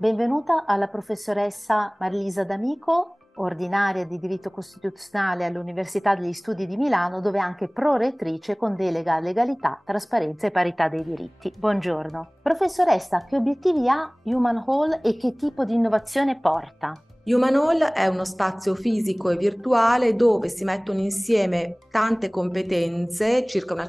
Benvenuta alla professoressa Marilisa D'Amico, ordinaria di diritto costituzionale all'Università degli Studi di Milano, dove è anche prorettrice con delega a legalità, trasparenza e parità dei diritti. Buongiorno. Professoressa, che obiettivi ha Human Hall e che tipo di innovazione porta? Human Hall è uno spazio fisico e virtuale dove si mettono insieme tante competenze, circa una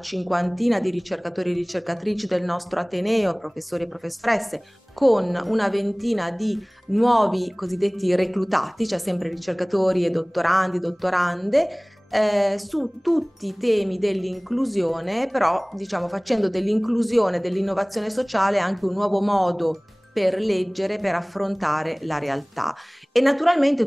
cinquantina di ricercatori e ricercatrici del nostro Ateneo, professori e professoresse, con una ventina di nuovi cosiddetti reclutati, cioè sempre ricercatori e dottorandi, dottorande, eh, su tutti i temi dell'inclusione, però diciamo facendo dell'inclusione, dell'innovazione sociale anche un nuovo modo per leggere, per affrontare la realtà. E naturalmente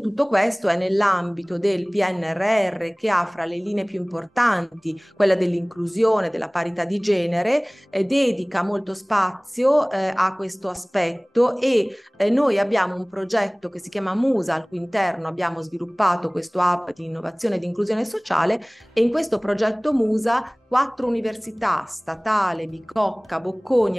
tutto questo è nell'ambito del PNRR che ha fra le linee più importanti quella dell'inclusione, della parità di genere, eh, dedica molto spazio eh, a questo aspetto e eh, noi abbiamo un progetto che si chiama Musa, al cui interno abbiamo sviluppato questo hub di innovazione e di inclusione sociale e in questo progetto Musa quattro università, statale, Bicocca, Bocconi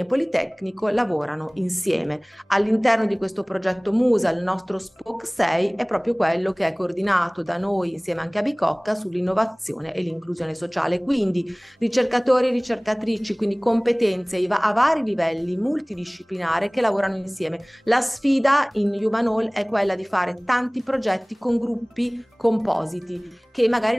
e Politecnico, lavorano insieme. All'interno di questo progetto Musa, il nostro SPOC 6 è proprio quello che è coordinato da noi insieme anche a Bicocca sull'innovazione e l'inclusione sociale. Quindi ricercatori e ricercatrici, quindi competenze a vari livelli multidisciplinari che lavorano insieme. La sfida in Human Hall è quella di fare tanti progetti con gruppi compositi che magari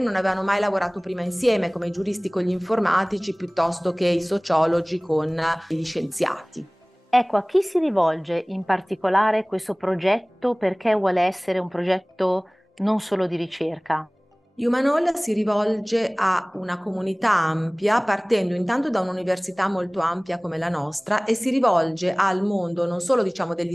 non avevano mai lavorato prima insieme, come i giuristi con gli informatici piuttosto che i sociologi con gli scienziati. Ecco, a chi si rivolge in particolare questo progetto? Perché vuole essere un progetto non solo di ricerca? Humanol si rivolge a una comunità ampia, partendo intanto da un'università molto ampia come la nostra e si rivolge al mondo non solo diciamo degli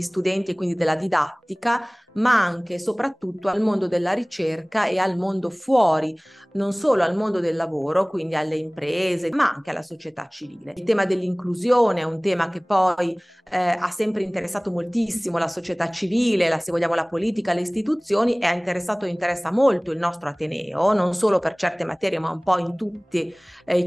studenti e quindi della didattica, ma anche e soprattutto al mondo della ricerca e al mondo fuori, non solo al mondo del lavoro, quindi alle imprese, ma anche alla società civile. Il tema dell'inclusione è un tema che poi eh, ha sempre interessato moltissimo la società civile, la, se vogliamo la politica, le istituzioni e ha interessato e interessa molto il nostro Ateneo, non solo per certe materie, ma un po' in tutti eh, i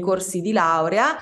corsi di laurea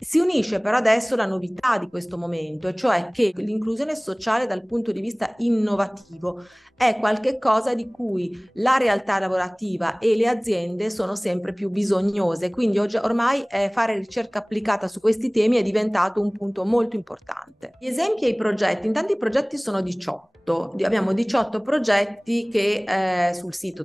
si unisce però adesso la novità di questo momento, e cioè che l'inclusione sociale dal punto di vista innovativo è qualcosa di cui la realtà lavorativa e le aziende sono sempre più bisognose, quindi oggi, ormai eh, fare ricerca applicata su questi temi è diventato un punto molto importante. Gli esempi e i progetti, intanto i progetti sono 18, abbiamo 18 progetti che eh, sul sito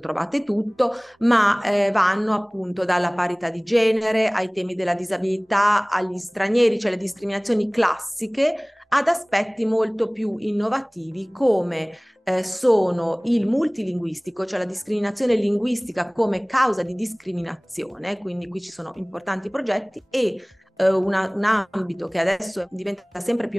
trovate tutto, ma eh, vanno appunto dalla parità di genere ai temi della disabilità, agli stranieri, cioè le discriminazioni classiche, ad aspetti molto più innovativi come eh, sono il multilinguistico, cioè la discriminazione linguistica come causa di discriminazione, quindi qui ci sono importanti progetti e eh, una, un ambito che adesso diventa sempre più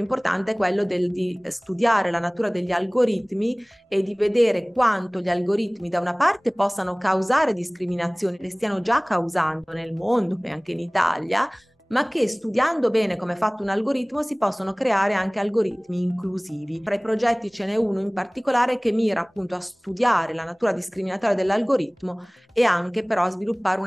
importante è quello del, di studiare la natura degli algoritmi e di vedere quanto gli algoritmi da una parte possano causare discriminazioni, le stiano già causando nel mondo e anche in Italia, ma che studiando bene come è fatto un algoritmo si possono creare anche algoritmi inclusivi. Tra i progetti ce n'è uno in particolare che mira appunto a studiare la natura discriminatoria dell'algoritmo e anche però a sviluppare un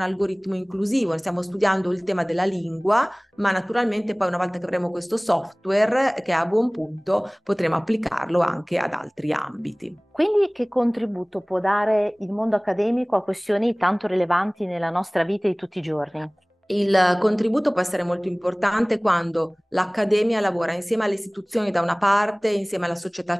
algoritmo inclusivo. Stiamo studiando il tema della lingua, ma naturalmente poi una volta che avremo questo software che è a buon punto potremo applicarlo anche ad altri ambiti. Quindi che contributo può dare il mondo accademico a questioni tanto rilevanti nella nostra vita di tutti i giorni? Il contributo può essere molto importante quando l'accademia lavora insieme alle istituzioni da una parte, insieme alla società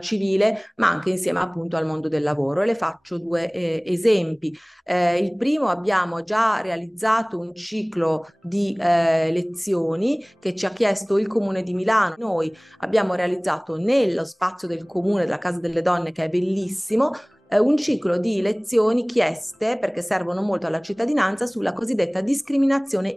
civile, ma anche insieme appunto al mondo del lavoro. E le faccio due eh, esempi. Eh, il primo abbiamo già realizzato un ciclo di eh, lezioni che ci ha chiesto il Comune di Milano. Noi abbiamo realizzato nello spazio del Comune della Casa delle Donne, che è bellissimo, eh, un ciclo di lezioni chieste, perché servono molto alla cittadinanza, sulla cosiddetta discriminazione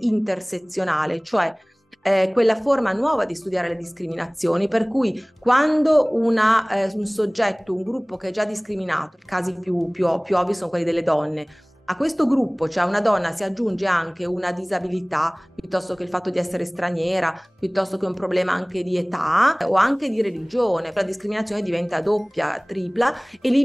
intersezionale, cioè eh, quella forma nuova di studiare le discriminazioni, per cui quando una, eh, un soggetto, un gruppo che è già discriminato, i casi più, più, più ovvi sono quelli delle donne, A questo gruppo, cioè una donna, si aggiunge anche una disabilità, piuttosto che il fatto di essere straniera, piuttosto che un problema anche di età o anche di religione. La discriminazione diventa doppia, tripla e lì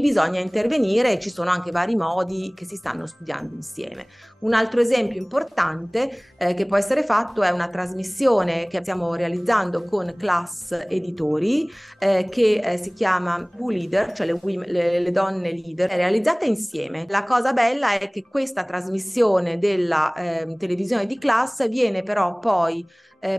bisogna intervenire e ci sono anche vari modi che si stanno studiando insieme. Un altro esempio importante eh, che può essere fatto è una trasmissione che stiamo realizzando con Class Editori eh, che eh, si chiama Who Leader, cioè le, le, le donne leader, è realizzata insieme. La cosa bella è che questa trasmissione della eh, televisione di classe viene però poi eh,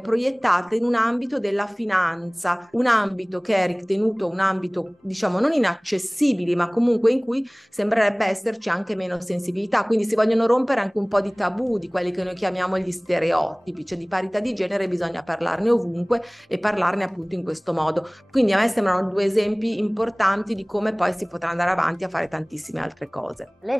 proiettate in un ambito della finanza, un ambito che è ritenuto un ambito diciamo non inaccessibile, ma comunque in cui sembrerebbe esserci anche meno sensibilità. Quindi si vogliono rompere anche un po' di tabù, di quelli che noi chiamiamo gli stereotipi, cioè di parità di genere bisogna parlarne ovunque e parlarne appunto in questo modo. Quindi a me sembrano due esempi importanti di come poi si potrà andare avanti a fare tantissime altre cose. Lei è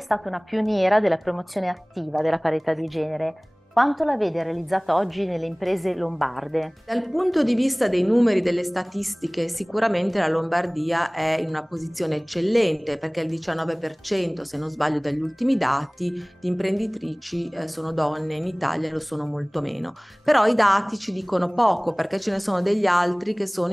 stata una pioniera della promozione attiva della parità di genere. Quanto la vede realizzata oggi nelle imprese lombarde? Dal punto di vista dei numeri, delle statistiche, sicuramente la Lombardia è in una posizione eccellente perché il 19%, se non sbaglio dagli ultimi dati, di imprenditrici eh, sono donne, in Italia lo sono molto meno. Però i dati ci dicono poco perché ce ne sono degli altri che sono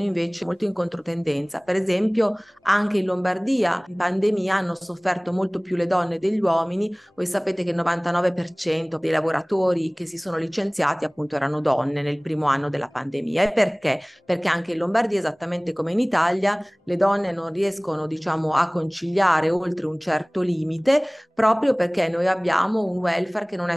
invece molto in controtendenza. Per esempio, anche in Lombardia in pandemia hanno sofferto molto più le donne degli uomini. Voi sapete che il 99% dei lavoratori che si sono licenziati appunto erano donne nel primo anno della pandemia. E perché? Perché anche in Lombardia, esattamente come in Italia, le donne non riescono diciamo a conciliare oltre un certo limite proprio perché noi abbiamo un welfare che non è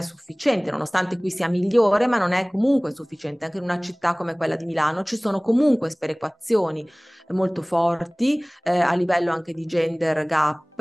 sufficiente, nonostante qui sia migliore, ma non è comunque sufficiente. Anche in una città come quella di Milano ci sono comunque sperequazioni molto forti eh, a livello anche di gender gap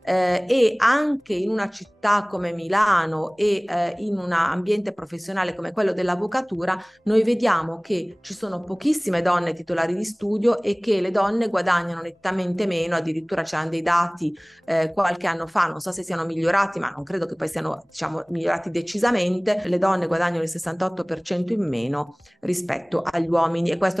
eh, e anche in una città come Milano e eh, in un ambiente professionale come quello dell'avvocatura noi vediamo che ci sono pochissime donne titolari di studio e che le donne guadagnano nettamente meno, addirittura c'erano dei dati eh, qualche anno fa, non so se siano migliorati, ma non credo che poi siano diciamo, migliorati decisamente, le donne guadagnano il 68% in meno rispetto agli uomini. E questo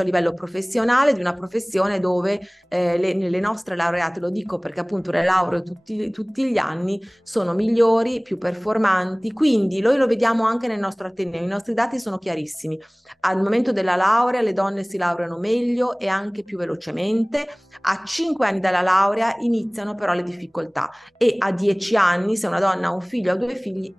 a livello professionale di una professione dove eh, le, le, nostre laureate, lo dico perché appunto le lauree tutti, tutti gli anni sono migliori, più performanti, quindi noi lo vediamo anche nel nostro Ateneo, i nostri dati sono chiarissimi. Al momento della laurea le donne si laureano meglio e anche più velocemente, a 5 anni dalla laurea iniziano però le difficoltà e a 10 anni, se una donna ha un figlio o due figli,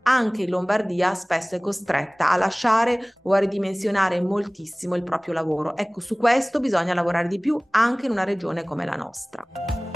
anche in Lombardia spesso è costretta a lasciare o a ridimensionare moltissimo il proprio lavoro. Ecco, su questo bisogna lavorare di più anche in una regione come la nostra.